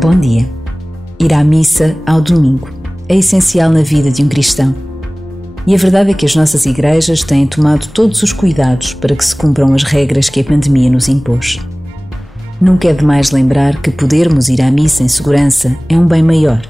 Bom dia. Ir à missa ao domingo é essencial na vida de um cristão. E a verdade é que as nossas igrejas têm tomado todos os cuidados para que se cumpram as regras que a pandemia nos impôs. Nunca é demais lembrar que podermos ir à missa em segurança é um bem maior.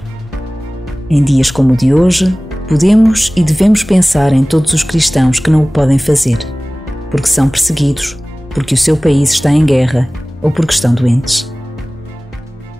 Em dias como o de hoje, podemos e devemos pensar em todos os cristãos que não o podem fazer, porque são perseguidos, porque o seu país está em guerra ou porque estão doentes.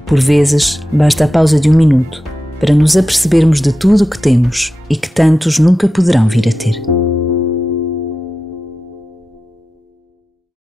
Por vezes, basta a pausa de um minuto para nos apercebermos de tudo o que temos e que tantos nunca poderão vir a ter.